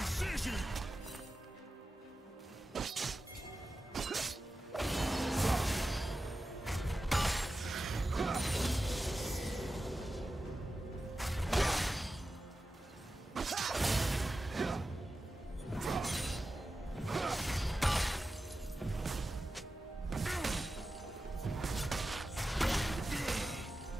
Incision!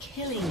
Killing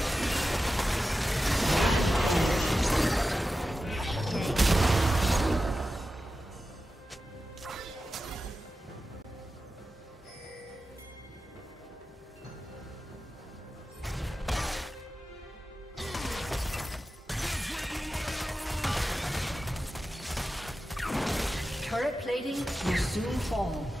soon.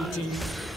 Dominating.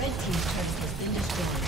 Red team's turret has been destroyed.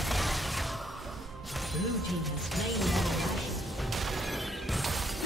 Blue team has slain warriors.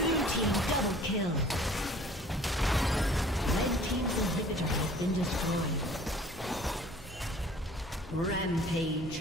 Blue team double kill. Red team's inhibitor has been destroyed. Rampage.